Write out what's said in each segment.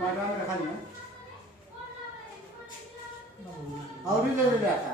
पाटा में रखा लिया और भी ले ले आता.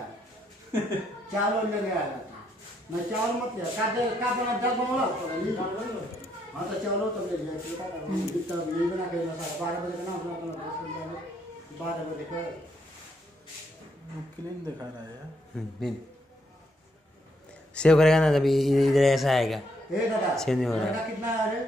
है चावल ले ले था मैं चावल मत लिया का दे का बना दल बनला हाँ तो चावल तो ले लिया फिर का करूँ तब यही बना के ना बारह बजे का ना अपना अपना दस बजे बारह बजे का क्लीन दिखा रहा है यार सेव करेगा ना तभी इधर ऐसा आएगा छह नहीं हो रहा। लड़का कितना है?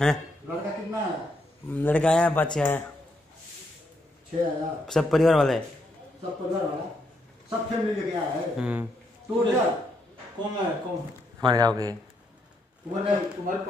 हैं लड़का कितना? है लड़का आया पाँच छः आया। सब परिवार वाले? सब परिवार वाला। सब फैमिली लेके आया है। हम्म, टोटल कौन है कौन? हमारे गाँव के।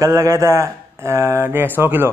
कल लगाया था डेढ़ सौ किलो।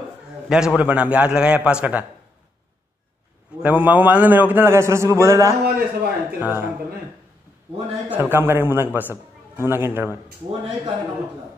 डेढ़ सौ फुट बना आज लगाया पाँच कटा। तो वो मालूम मेरे को कितना लगाया सुरेश बोला था। सब हाँ। काम करेंगे मुन्ना के पास सब। मुन्ना के इंटर में। वो नहीं कहने का मतलब।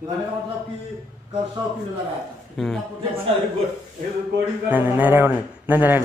कहने का मतलब कि कल सौ किलो लगाया था। कितना पुर्जा बना? रिकॉर्डिंग नहीं नहीं नहीं नहीं नहीं नहीं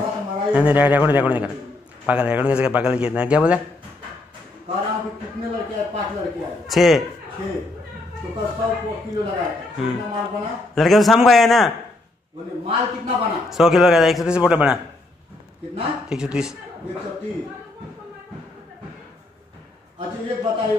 नहीं नहीं रेकॉर्ड रेकॉर्ड नहीं कर पागल रेकॉर्ड कैसे पागल किया क्या बोले? कितने लड़के आए? पाँच लड़के आए। छः। तो कल सौ को किलो लगाया कितना माल बना? लड़के तो शाम को आया ना? बोले माल कितना बना? सौ किलो का था एक सौ तीस बोटे बना। कितना? एक सौ तीस। एक सौ तीस। अच्छा ये बताइए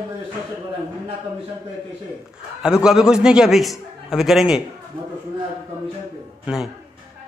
मुन्ना कमीशन पे कैसे? अभी को अभी कुछ नहीं किया फिक्स अभी करेंगे? तो है नहीं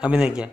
अभी नहीं किया।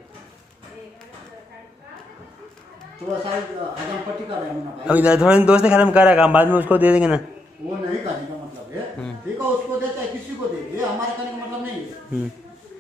हैं अभी थोड़े दिन दोस्त ने खत्म करा काम बाद में उसको दे देंगे ना। वो नहीं का मतलब है। ठीक है उसको दे चाहे किसी को दे ये हमारे कहने का मतलब नहीं है। हम्म,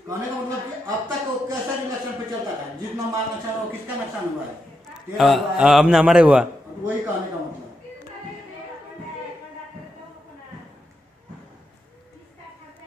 कहने का मतलब कि अब तक वो कैसा इलेक्शन पे चलता था? जितना माल नुकसान हुआ किसका नुकसान हुआ है? अब हुआ है, अब ना हमारे हुआ। वही कहने का मतलब।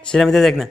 Sinema bir de dekne.